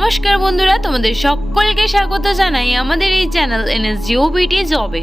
নমস্কার বন্ধুরা, তোমাদের সকলকে স্বাগত জানাই আমাদের এই চ্যানেল এনএসজি ওবিটি জবে।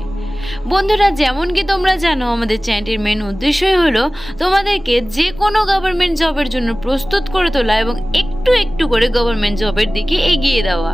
বন্ধুরা, যেমন কি তোমরা জানো, আমাদের চ্যানেলটির মেন উদ্দেশ্যই হলো তোমাদেরকে যে কোনো গভর্নমেন্ট জবের জন্য প্রস্তুত করে তোলা এবং একটু একটু করে গভর্নমেন্ট জবের দিকে এগিয়ে দেওয়া।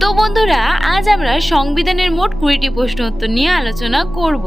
তো বন্ধুরা, আজ আমরা সংবিধানের মোট কুড়িটি প্রশ্ন উত্তর নিয়ে আলোচনা করব।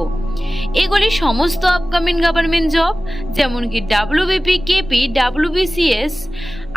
এগুলি সমস্ত আপকামিং গভর্নমেন্ট জব যেমন কি WBP KP WBCS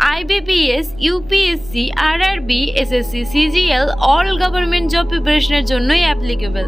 IBPS UPSC RRB SSC CGL all government job প্রিপারেশনের জন্যই অ্যাপ্লিকেবল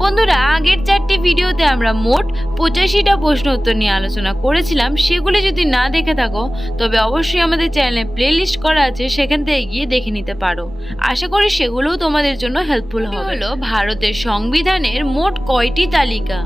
বন্ধুরা আগের চারটি ভিডিওতে আমরা মোট পঁচাশিটা প্রশ্ন উত্তর নিয়ে আলোচনা করেছিলাম। সেগুলি যদি না দেখে থাকো তবে অবশ্যই আমাদের চ্যানেলে প্লেলিস্ট করা আছে সেখান থেকে গিয়ে দেখে নিতে পারো। আশা করি সেগুলোও তোমাদের জন্য হেল্পফুল হবে। হলো ভারতের সংবিধানের মোট কয়টি তালিকা?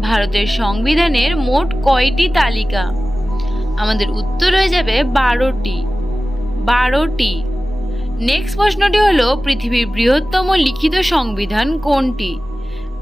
ভারতের সংবিধানের মোট কয়টি তালিকা? আমাদের উত্তর হয়ে যাবে বারোটি। বারোটি। নেক্সট প্রশ্নটি হলো, পৃথিবীর বৃহত্তম লিখিত সংবিধান কোনটি?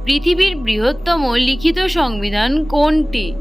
পৃথিবীর বৃহত্তম লিখিত সংবিধান কোনটি?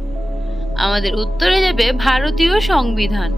আমাদের উত্তরে যাবে ভারতীয় সংবিধান।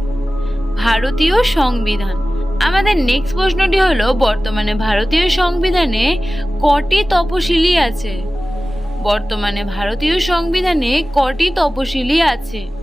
ভারতীয় সংবিধান। আমাদের নেক্সট প্রশ্নটি হলো, বর্তমানে ভারতীয় সংবিধানে কটি তপশিলি আছে? বর্তমানে ভারতীয় সংবিধানে কটি তপশিলি আছে?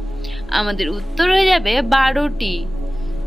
আমাদের উত্তর হয়ে যাবে বারোটি।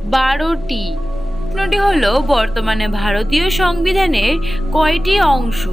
বারোটি। প্রশ্নটি হলো, বর্তমানে ভারতীয় সংবিধানের কয়টি অংশ?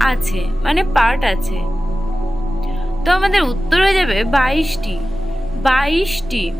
আছে মানে পার্ট আছে। তো আমাদের উত্তর হয়ে যাবে বাইশটি। বাইশটি।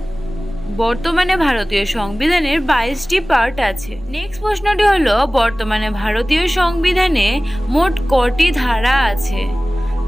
বর্তমানে ভারতীয় সংবিধানের বাইশটি পার্ট আছে। নেক্সট প্রশ্নটি হলো, বর্তমানে ভারতীয় সংবিধানে মোট কটি ধারা আছে?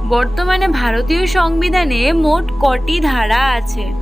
বর্তমানে ভারতীয় সংবিধানে মোট কটি ধারা আছে?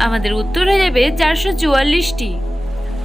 আমাদের উত্তর হয়ে যাবে চারশো চুয়াল্লিশটি।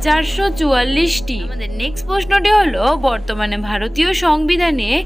চারশো চুয়াল্লিশটি। আমাদের নেক্সট প্রশ্নটি হলো, বর্তমানে ভারতীয় সংবিধানে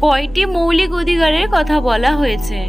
কয়টি মৌলিক অধিকারের কথা বলা হয়েছে?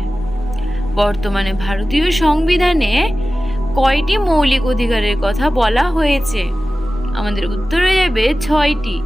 বর্তমানে ভারতীয় সংবিধানে কয়টি মৌলিক অধিকারের কথা বলা হয়েছে? আমাদের উত্তর হয়ে যাবে ছয়টি।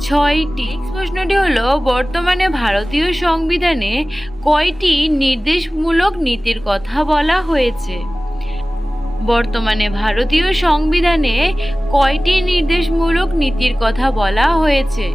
ছয়টি। প্রশ্নটি হলো, বর্তমানে ভারতীয় সংবিধানে কয়টি নির্দেশমূলক নীতির কথা বলা হয়েছে? বর্তমানে ভারতীয় সংবিধানে কয়টি নির্দেশমূলক নীতির কথা বলা হয়েছে?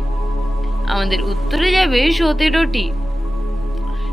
আমাদের উত্তরে যাবে সতেরোটি।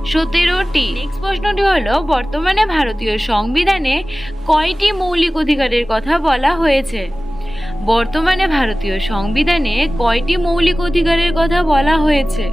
সতেরোটি। নেক্সট প্রশ্নটি হলো, বর্তমানে ভারতীয় সংবিধানে কয়টি মৌলিক অধিকারের কথা বলা হয়েছে? বর্তমানে ভারতীয় সংবিধানে কয়টি মৌলিক অধিকারের কথা বলা হয়েছে?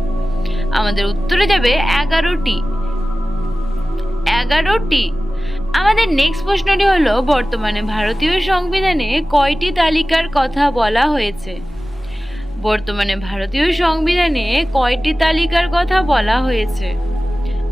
আমাদের উত্তরে যাবে এগারোটি। এগারোটি আমাদের নেক্সট প্রশ্নটি হলো, বর্তমানে ভারতীয় সংবিধানে কয়টি তালিকার কথা বলা হয়েছে? বর্তমানে ভারতীয় সংবিধানে কয়টি তালিকার কথা বলা হয়েছে?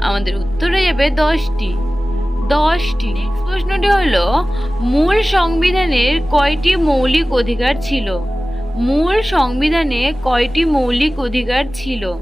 আমাদের উত্তরে যাবে দশটি। দশটি। নেক্সট প্রশ্নটি হলো, মূল সংবিধানের কয়টি মৌলিক অধিকার ছিল? মূল সংবিধানে কয়টি মৌলিক অধিকার ছিল?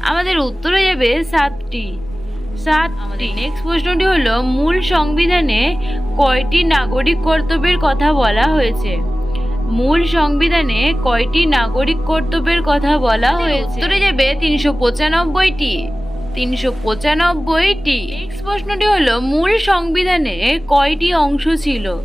আমাদের উত্তরে যাবে সাতটি। সাত আমাদের নেক্সট প্রশ্নটি হলো মূল সংবিধানে কয়টি নাগরিক কর্তব্যের কথা বলা হয়েছে? মূল সংবিধানে কয়টি নাগরিক কর্তব্যের কথা বলা হয়েছে? উত্তরে যাবে তিনশো পঁচানব্বইটি। তিনশো পঁচানব্বইটি। নেক্সট প্রশ্নটি হলো মূল সংবিধানে কয়টি অংশ ছিল?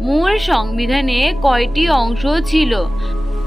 মূল সংবিধানে কয়টি অংশ ছিল?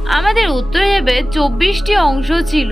আমাদের উত্তরে যাবে চব্বিশটি অংশ ছিল।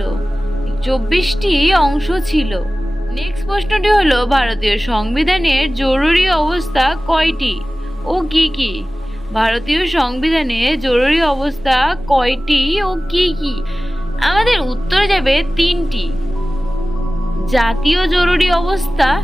চব্বিশটি অংশ ছিল। নেক্সট প্রশ্নটি হলো, ভারতীয় সংবিধানের জরুরি অবস্থা কয়টি ও কি কি? ভারতীয় সংবিধানে জরুরি অবস্থা কয়টি ও কি কি? আমাদের উত্তরে যাবে তিনটি। জাতীয় জরুরি অবস্থা,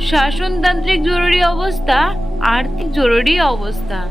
শাসনতান্ত্রিক জরুরি অবস্থা, আর্থিক জরুরি অবস্থা।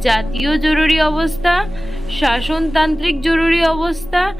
জাতীয় জরুরি অবস্থা, শাসনতান্ত্রিক জরুরি অবস্থা,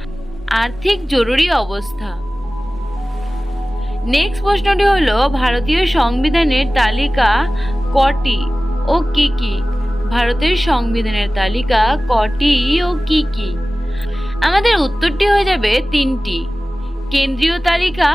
আর্থিক জরুরি অবস্থা। নেক্সট প্রশ্নটি হলো, ভারতীয় সংবিধানের তালিকা কটি ও কি কি? ভারতের সংবিধানের তালিকা কটি ও কি কি? আমাদের উত্তরটি হয়ে যাবে তিনটি। কেন্দ্রীয় তালিকা,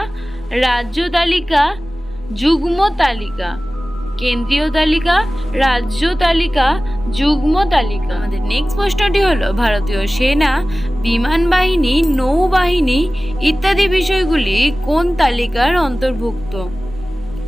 রাজ্য তালিকা, যুগ্ম তালিকা। কেন্দ্রীয় তালিকা, রাজ্য তালিকা, যুগ্ম তালিকা। আমাদের নেক্সট প্রশ্নটি হলো, ভারতীয় সেনা, বিমান বাহিনী, নৌবাহিনী ইত্যাদি বিষয়গুলি কোন তালিকার অন্তর্ভুক্ত?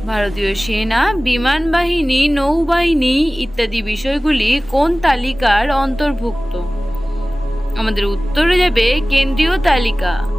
ভারতীয় সেনা, বিমান বাহিনী, নৌবাহিনী ইত্যাদি বিষয়গুলি কোন তালিকার অন্তর্ভুক্ত? আমাদের উত্তরে যাবে, কেন্দ্রীয় তালিকা।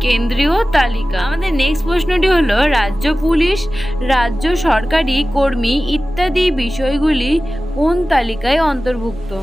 কেন্দ্রীয় তালিকা। আমাদের নেক্সট প্রশ্নটি হলো, রাজ্য পুলিশ, রাজ্য সরকারি কর্মী ইত্যাদি বিষয়গুলি কোন তালিকায় অন্তর্ভুক্ত?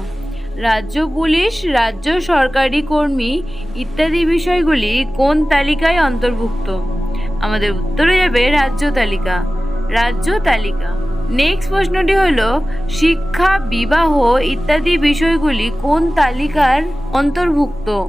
রাজ্য পুলিশ, রাজ্য সরকারি কর্মী ইত্যাদি বিষয়গুলি কোন তালিকায় অন্তর্ভুক্ত? আমাদের উত্তরে যাবে রাজ্য তালিকা। রাজ্য তালিকা। নেক্সট প্রশ্নটি হল, শিক্ষা, বিবাহ ইত্যাদি বিষয়গুলি কোন তালিকার অন্তর্ভুক্ত?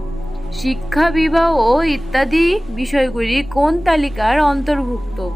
শিক্ষা, বিবাহ ইত্যাদি বিষয়গুলি কোন তালিকার অন্তর্ভুক্ত?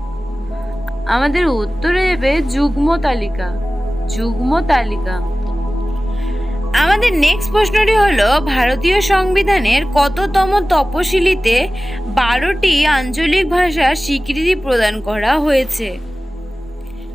আমাদের উত্তরে যাবে যুগ্ম তালিকা। যুগ্ম তালিকা। আমাদের নেক্সট প্রশ্নটি হলো, ভারতীয় সংবিধানের কততম তপশিলিতে বারোটি আঞ্চলিক ভাষার স্বীকৃতি প্রদান করা হয়েছে?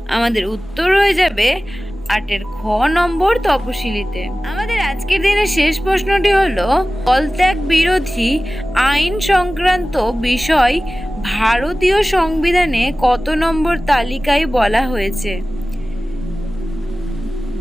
আমাদের উত্তর হয়ে যাবে আটের খ নম্বর তপশিলিতে। আমাদের আজকের দিনের শেষ প্রশ্নটি হলো দলত্যাগ বিরোধী আইন সংক্রান্ত বিষয় ভারতীয় সংবিধানে কত নম্বর তালিকায় বলা হয়েছে?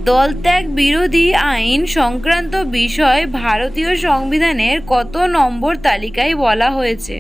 দলত্যাগ বিরোধী আইন সংক্রান্ত বিষয় ভারতীয় সংবিধানের কত নম্বর তালিকায় বলা হয়েছে?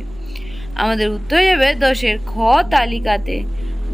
আমাদের উত্তর যাবে দশের খ তালিকাতে।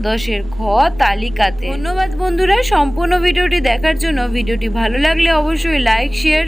দশের খ তালিকাতে। ধন্যবাদ বন্ধুরা, সম্পূর্ণ ভিডিওটি দেখার জন্য ভিডিওটি ভালো লাগলে অবশ্যই লাইক, শেয়ার,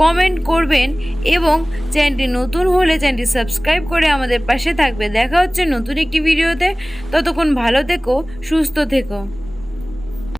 কমেন্ট করবেন এবং চ্যানেলটি নতুন হলে চ্যানেলটি সাবস্ক্রাইব করে আমাদের পাশে থাকবে। দেখা হচ্ছে নতুন একটি ভিডিওতে। ততক্ষণ ভালো থেকো, সুস্থ থেকো।